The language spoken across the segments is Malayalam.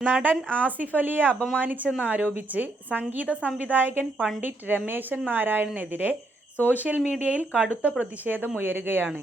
നടൻ ആസിഫ് അലിയെ അപമാനിച്ചെന്നാരോപിച്ച് സംഗീത സംവിധായകൻ പണ്ഡിറ്റ് രമേശൻ നാരായണനെതിരെ സോഷ്യൽ മീഡിയയിൽ കടുത്ത പ്രതിഷേധം ഉയരുകയാണ്.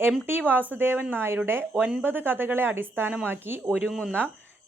എം ടി വാസുദേവൻ നായരുടെ ഒൻപത് കഥകളെ അടിസ്ഥാനമാക്കി ഒരുങ്ങുന്ന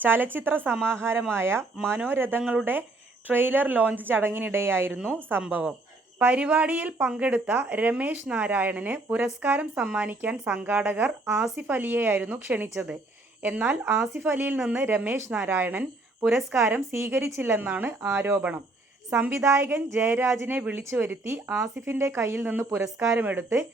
ചലച്ചിത്ര സമാഹാരമായ മനോരഥങ്ങളുടെ ട്രെയിലർ ലോഞ്ച് ചടങ്ങിനിടെയായിരുന്നു സംഭവം. പരിപാടിയിൽ പങ്കെടുത്ത രമേശ് നാരായണന് പുരസ്കാരം സമ്മാനിക്കാൻ സംഘാടകർ ആസിഫ് അലിയെയായിരുന്നു ക്ഷണിച്ചത്. എന്നാൽ ആസിഫ് അലിയിൽ നിന്ന് രമേശ് നാരായണൻ പുരസ്കാരം സ്വീകരിച്ചില്ലെന്നാണ് ആരോപണം. സംവിധായകൻ ജയരാജിനെ വിളിച്ചു വരുത്തി ആസിഫിന്റെ കയ്യിൽ നിന്ന് പുരസ്കാരമെടുത്ത്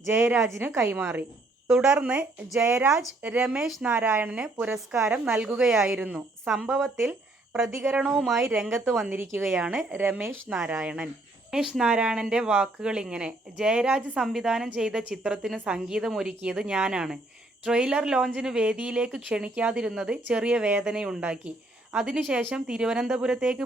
ജയരാജിന് കൈമാറി. തുടർന്ന് ജയരാജ് രമേശ് നാരായണന് പുരസ്കാരം നൽകുകയായിരുന്നു. സംഭവത്തിൽ പ്രതികരണവുമായി രംഗത്ത് വന്നിരിക്കുകയാണ് രമേശ് നാരായണൻ. രമേശ് നാരായണന്റെ വാക്കുകൾ ഇങ്ങനെ ജയരാജ് സംവിധാനം ചെയ്ത ചിത്രത്തിന് സംഗീതമൊരുക്കിയത് ഞാനാണ്. ട്രെയിലർ ലോഞ്ചിന് വേദിയിലേക്ക് ക്ഷണിക്കാതിരുന്നത് ചെറിയ വേദനയുണ്ടാക്കി. അതിനുശേഷം തിരുവനന്തപുരത്തേക്ക്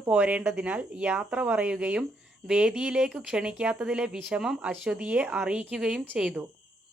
പോരേണ്ടതിനാൽ യാത്ര പറയുകയും വേദിയിലേക്ക് ക്ഷണിക്കാത്തതിലെ വിഷമം അശ്വതിയെ അറിയിക്കുകയും ചെയ്തു.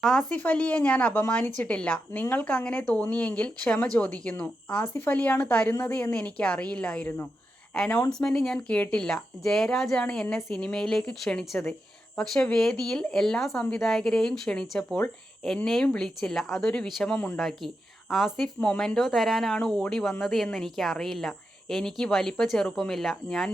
ആസിഫ് അലിയെ ഞാൻ അപമാനിച്ചിട്ടില്ല. നിങ്ങൾക്ക് അങ്ങനെ തോന്നിയെങ്കിൽ ക്ഷമ ചോദിക്കുന്നു. ആസിഫ് അലിയാണ് തരുന്നത് എന്ന് എനിക്ക് അറിയില്ലായിരുന്നു. അനൗൺസ്മെന്റ് ഞാൻ കേട്ടില്ല. ജയരാജാണ് എന്നെ സിനിമയിലേക്ക് ക്ഷണിച്ചത്. പക്ഷെ വേദിയിൽ എല്ലാ സംവിധായകരെയും ക്ഷണിച്ചപ്പോൾ എന്നെയും വിളിച്ചില്ല. അതൊരു വിഷമമുണ്ടാക്കി. ആസിഫ് മൊമെന്റോ തരാനാണ് ഓടി വന്നത് എന്ന് എനിക്ക് അറിയില്ല. എനിക്ക് വലിപ്പ ചെറുപ്പമില്ല. ഞാൻ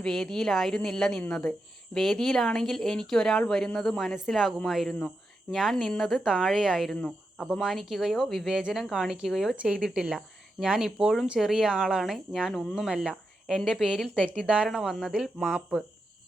വേദിയിലായിരുന്നില്ല നിന്നത്. വേദിയിലാണെങ്കിൽ എനിക്ക് ഒരാൾ വരുന്നത് മനസ്സിലാകുമായിരുന്നു. ഞാൻ നിന്നത് താഴെയായിരുന്നു. അപമാനിക്കുകയോ വിവേചനം കാണിക്കുകയോ ചെയ്തിട്ടില്ല. ഞാൻ ഇപ്പോഴും ചെറിയ ആളാണ്. ഞാൻ ഒന്നുമല്ല. എന്റെ പേരിൽ തെറ്റിദ്ധാരണ വന്നതിൽ മാപ്പ്.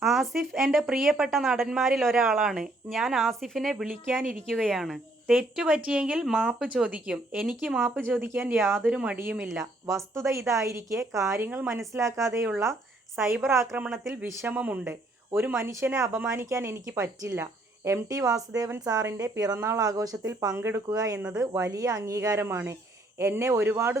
ആസിഫ് എന്റെ പ്രിയപ്പെട്ട നടന്മാരിൽ ഒരാളാണ്. ഞാൻ ആസിഫിനെ വിളിക്കാനിരിക്കുകയാണ്. തെറ്റുപറ്റിയെങ്കിൽ മാപ്പ് ചോദിക്കും. എനിക്ക് മാപ്പ് ചോദിക്കാൻ യാതൊരു മടിയുമില്ല. വസ്തുത ഇതായിരിക്കെ കാര്യങ്ങൾ മനസ്സിലാക്കാതെയുള്ള സൈബർ ആക്രമണത്തിൽ വിഷമമുണ്ട്. ഒരു മനുഷ്യനെ അപമാനിക്കാൻ എനിക്ക് പറ്റില്ല. എം ടി വാസുദേവൻ സാറിന്റെ പിറന്നാൾ ആഘോഷത്തിൽ പങ്കെടുക്കുക എന്നത് വലിയ അംഗീകാരമാണ്. എന്നെ ഒരുപാട്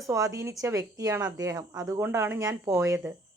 സ്വാധീനിച്ച വ്യക്തിയാണ് അദ്ദേഹം. അതുകൊണ്ടാണ് ഞാൻ പോയത്.